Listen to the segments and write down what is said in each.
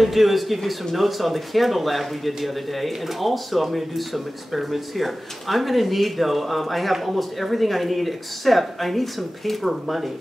going to do is give you some notes on the candle lab we did the other day, and also I'm going to do some experiments here. I'm going to need, though, um, I have almost everything I need except I need some paper money.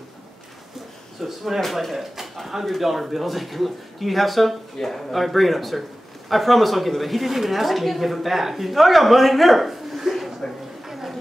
So if someone has like a a hundred dollar bill, they can, do you have some? Yeah. All right, bring it up, sir. I promise I'll give it back. He didn't even ask me to give it back. He, I got money here,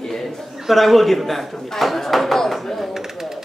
Yeah. but I will give it back to him. I have a twenty dollar bill, but.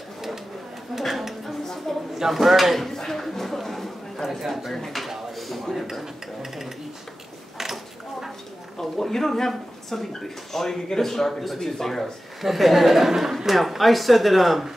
Don't burn it. Kinda got burned. Oh, what, you don't have something big? Oh, you can get a This would- sharpie, this put two zeros. Okay. Now, I said that um,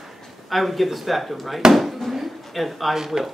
I would give this back to him, right? And I will.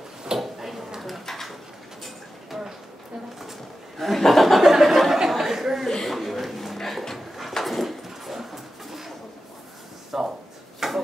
Salt. Oh,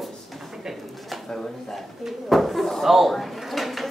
what is that? Salt.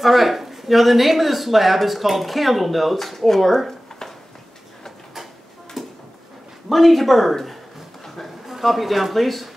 All right. Now, the name of this lab is called Candle Notes or Money to Burn. Copy it down, please.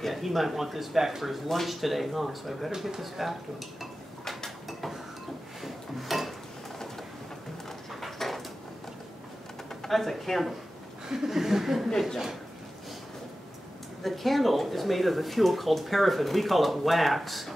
Yeah, he might want this back for his lunch today, huh? So I better get this back to him. That's a candle. Good job. The candle is made of a fuel called paraffin. We call it wax.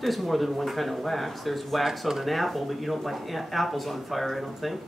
There's more than one kind of wax. There's wax on an apple, but you don't like apples on fire, I don't think.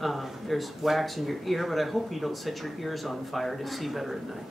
Uh, there's wax in your ear, but I hope you don't set your ears on fire to see better at night.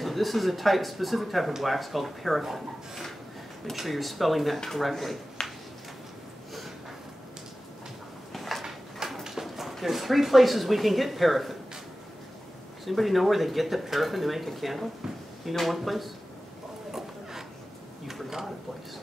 So this is a type, specific type of wax called paraffin. Make sure you're spelling that correctly. There's three places we can get paraffin. Does anybody know where they get the paraffin to make a candle? You know one place? You forgot a place.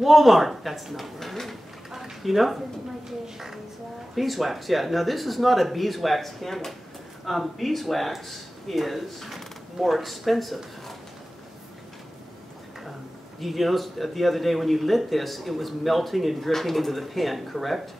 Walmart, that's not right. You know? Beeswax, yeah. Now, this is not a beeswax candle. Um, beeswax is more expensive. Um, you notice that the other day when you lit this, it was melting and dripping into the pan, correct?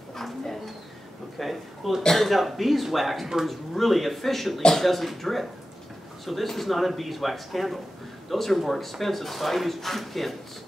Okay, well, it turns out beeswax burns really efficiently, it doesn't drip. So this is not a beeswax candle. Those are more expensive, so I use cheap candles.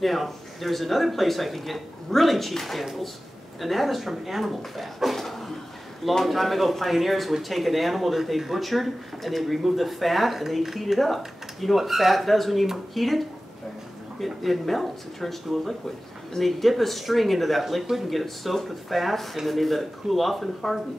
Now, there's another place I can get really cheap candles, and that is from animal fat. A long time ago, pioneers would take an animal that they butchered, and they'd remove the fat, and they'd heat it up. You know what fat does when you heat it? It, it melts, it turns to a liquid. And they dip a string into that liquid and get it soaked with fat, and then they let it cool off and harden.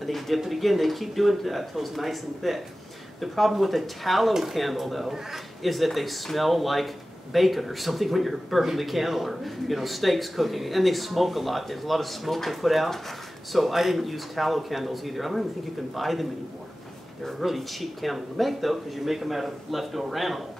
And they dip it again, they keep doing that until it's nice and thick. The problem with a tallow candle, though, is that they smell like bacon or something when you're burning the candle, or, you know, steaks cooking. And they smoke a lot, there's a lot of smoke they put out. So I didn't use tallow candles either. I don't even think you can buy them anymore. They're a really cheap candle to make, though, because you make them out of leftover animal.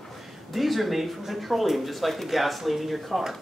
These are made from petroleum, just like the gasoline in your car.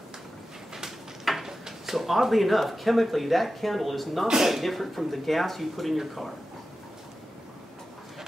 So oddly enough, chemically, that candle is not that different from the gas you put in your car.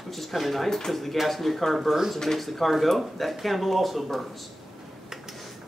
Which is kind of nice, because the gas in your car burns and makes the car go. That candle also burns.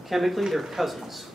Chemically, they're cousins.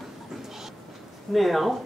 Now,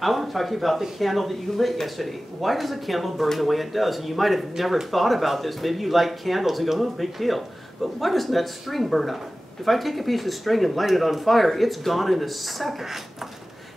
I want to talk to you about the candle that you lit yesterday. Why does a candle burn the way it does? And you might have never thought about this. Maybe you light candles and go, oh, big deal. But why doesn't that string burn up? If I take a piece of string and light it on fire, it's gone in a second.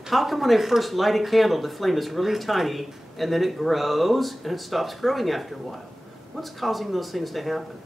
How come when I first light a candle, the flame is really tiny, and then it grows, and it stops growing after a while? What's causing those things to happen?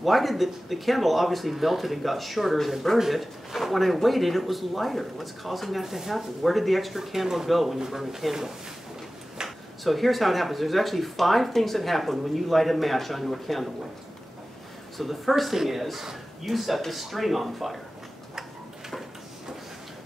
Why did the, the candle obviously melted and got shorter as I burned it, but when I waited, it was lighter? What's causing that to happen? Where did the extra candle go when you burn a candle? So here's how it happens. There's actually five things that happen when you light a match onto a candle wick. So the first thing is, you set the string on fire.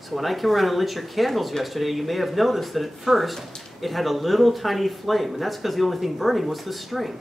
So when I came around and lit your candles yesterday, you may have noticed that at first, it had a little tiny flame, and that's because the only thing burning was the string.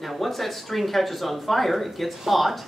Now once that string catches on fire, it gets hot,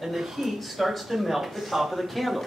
and the heat starts to melt the top of the candle.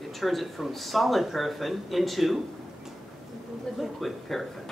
It turns it from solid paraffin into liquid paraffin.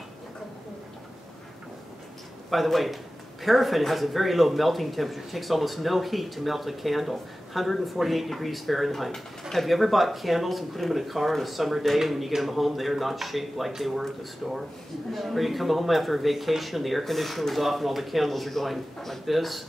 By the way, paraffin has a very low melting temperature. It takes almost no heat to melt a candle, 148 degrees Fahrenheit. Have you ever bought candles and put them in a car on a summer day and when you get them home they're not shaped like they were at the store? Or you come home after a vacation, the air conditioner was off and all the candles are going like this?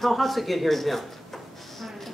How hot's it get here in town?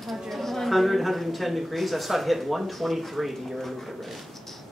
100, 110 degrees. I saw it hit 123 the year I moved to.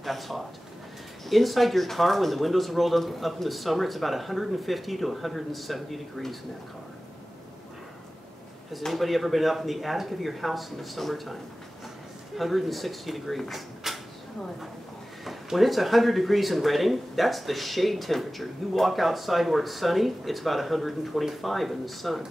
That's hot. Inside your car, when the windows are rolled up, up in the summer, it's about 150 to 170 degrees in that car. Has anybody ever been up in the attic of your house in the summertime? 160 degrees. When it's 100 degrees in Redding, that's the shade temperature. You walk outside where it's sunny, it's about 125 in the sun.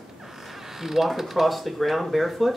You walk across the ground barefoot,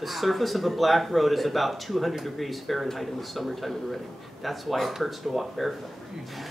the surface of a black road is about 200 degrees Fahrenheit in the summertime in Redding. That's why it hurts to walk barefoot.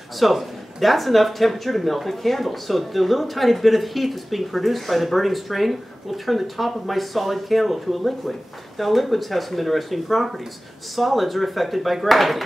So that's enough temperature to melt a candle. So the little tiny bit of heat that's being produced by the burning string will turn the top of my solid candle to a liquid. Now liquids have some interesting properties. Solids are affected by gravity.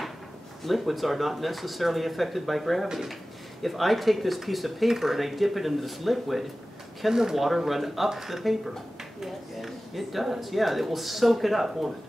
Liquids are not necessarily affected by gravity. If I take this piece of paper and I dip it into this liquid, can the water run up the paper? Yes. It does, yeah, it will soak it up, won't it?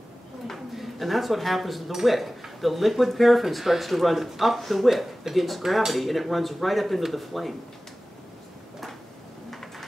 And that's what happens to the wick. The liquid paraffin starts to run up the wick against gravity, and it runs right up into the flame.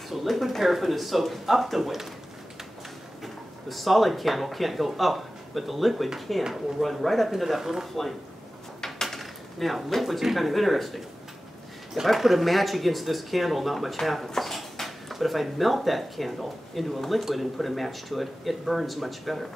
So liquid paraffin is soaked up the wick. The solid candle can't go up, but the liquid can. It will run right up into that little flame. Now, liquids are kind of interesting. If I put a match against this candle, not much happens. But if I melt that candle into a liquid and put a match to it, it burns much better.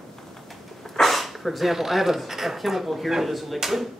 For example, I have a, a chemical here that is liquid.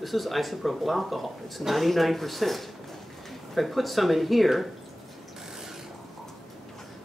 This is isopropyl alcohol. It's 99%. If I put some in here,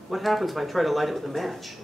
what happens if I try to light it with a match?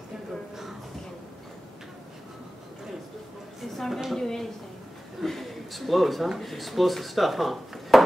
It's not gonna do anything. Explodes, huh? It's explosive stuff, huh?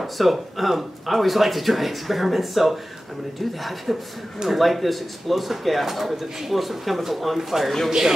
So, um, I always like to try experiments, so I'm gonna do that. I'm gonna light this explosive gas or the explosive chemical on fire. Here we go.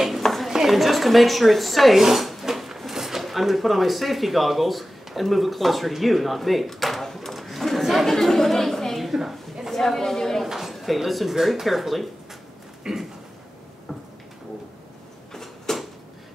And just to make sure it's safe, I'm gonna put on my safety goggles and move it closer to you, not me. It's not gonna do anything. It's not gonna do anything. Okay, listen very carefully.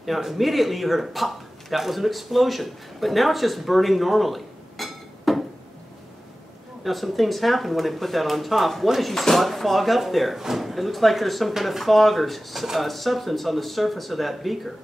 Now, immediately you heard a pop. That was an explosion. But now it's just burning normally. Now, some things happen when I put that on top. One is you saw it fog up there. It looks like there's some kind of fog or uh, substance on the surface of that beaker.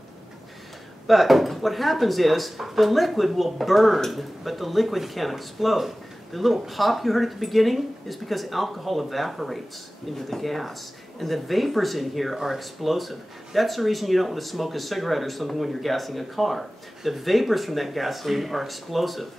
But what happens is the liquid will burn, but the liquid can't explode. The little pop you heard at the beginning is because alcohol evaporates into the gas. And the vapors in here are explosive. That's the reason you don't want to smoke a cigarette or something when you're gassing a car. The vapors from that gasoline are explosive.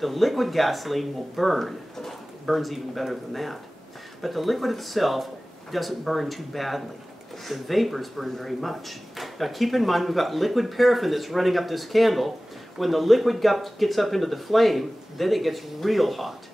The liquid gasoline will burn, It burns even better than that. But the liquid itself doesn't burn too badly. The vapors burn very much. Now keep in mind we've got liquid paraffin that's running up this candle. When the liquid gets up into the flame, then it gets real hot.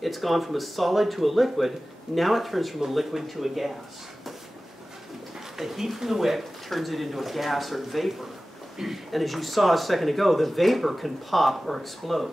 It's gone from a solid to a liquid, now it turns from a liquid to a gas. The heat from the wick turns it into a gas or vapor. And as you saw a second ago, the vapor can pop or explode.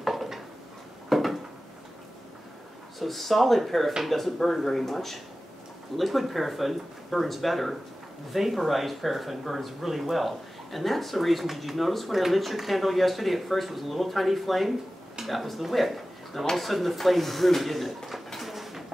So solid paraffin doesn't burn very much. Liquid paraffin burns better. Vaporized paraffin burns really well. And that's the reason, did you notice when I lit your candle yesterday, at first it was a little tiny flame? That was the wick. Then all of a sudden the flame grew, didn't it?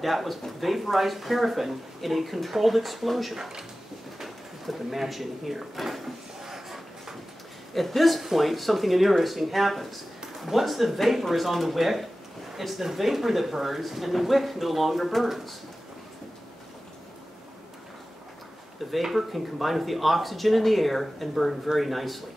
That was vaporized paraffin in a controlled explosion. Put the match in here. At this point, something interesting happens. Once the vapor is on the wick, it's the vapor that burns, and the wick no longer burns. The vapor can combine with the oxygen in the air and burn very nicely.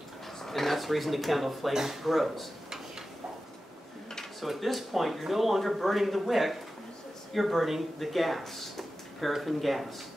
And that's the reason the candle flame grows. So at this point, you're no longer burning the wick, you're burning the gas, paraffin gas,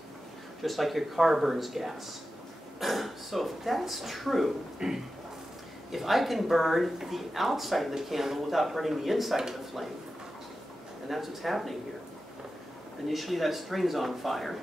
just like your car burns gas. So if that's true, if I can burn the outside of the candle without burning the inside of the flame, and that's what's happening here. Initially, that string's on fire,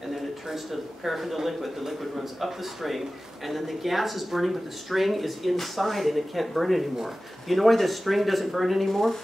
and then it turns to paraffin to liquid. The liquid runs up the string, and then the gas is burning, but the string is inside and it can't burn anymore. You know why the string doesn't burn anymore?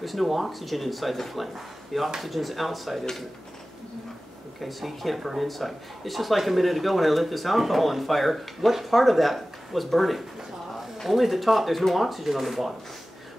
There's no oxygen inside the flame. The oxygen's outside, isn't it? Okay, so you can't burn inside. It's just like a minute ago when I lit this alcohol on fire. What part of that was burning? Only the top. There's no oxygen on the bottom.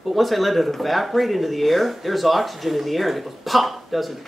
But once I let it evaporate into the air, there's oxygen in the air and it goes pop, doesn't it?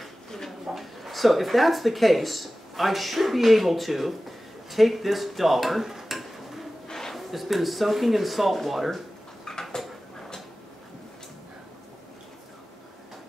So if that's the case, I should be able to take this dollar that's been soaking in salt water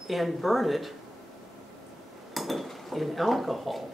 and burn it in alcohol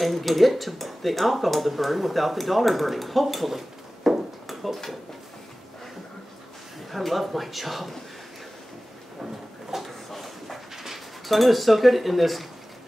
and get it to, the alcohol to burn without the dollar burning, hopefully. Hopefully. I love my job. So I'm going to soak it in this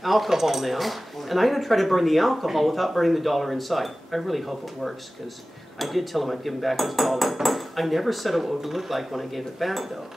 alcohol now, and I'm going to try to burn the alcohol without burning the dollar inside. I really hope it works, because I did tell him I'd give him back his dollar. I never said what it would look like when I gave it back, though.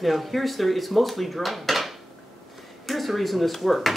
Now, here's the, it's mostly dry. Here's the reason this worked.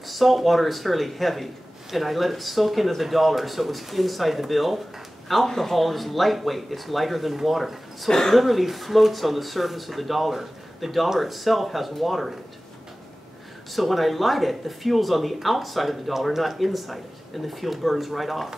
Salt water is fairly heavy, and I let it soak into the dollar so it was inside the bill. Alcohol is lightweight, it's lighter than water. So it literally floats on the surface of the dollar. The dollar itself has water in it. So when I light it, the fuel's on the outside of the dollar, not inside it, and the fuel burns right off.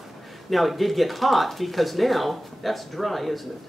Now, it did get hot because now, that's dry, isn't it?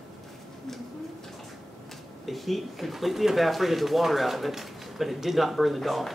The heat completely evaporated the water out of it, but it did not burn the dollar.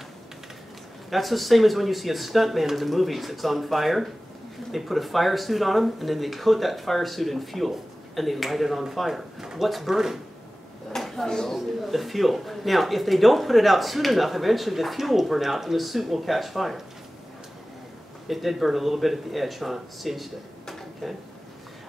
That's the same as when you see a stuntman in the movies. It's on fire. They put a fire suit on him, and then they coat that fire suit in fuel, and they light it on fire. What's burning? The fuel. Now, if they don't put it out soon enough, eventually the fuel will burn out and the suit will catch fire. It did burn a little bit at the edge, huh? Singed it. Okay.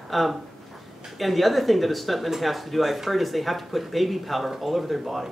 Um, and the other thing that a stuntman has to do, I've heard, is they have to put baby powder all over their body.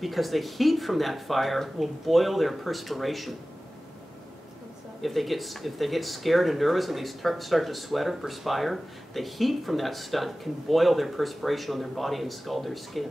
Because the heat from that fire will boil their perspiration. If they get, if they get scared and nervous and they start, start to sweat or perspire, the heat from that stunt can boil their perspiration on their body and scald their skin.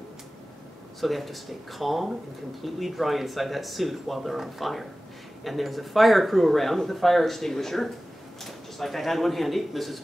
So they have to stay calm and completely dry inside that suit while they're on fire. And there's a fire crew around with a fire extinguisher, just like I had one handy, Mrs.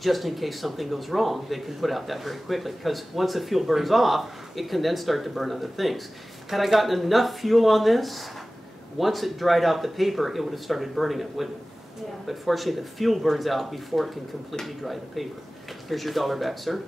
Just in case something goes wrong, they can put out that very quickly. Because once the fuel burns off, it can then start to burn other things. Had I gotten enough fuel on this, once it dried out the paper, it would have started burning it, wouldn't it? Yeah. But fortunately, the fuel burns out before it can completely dry the paper. Here's your dollar back, sir.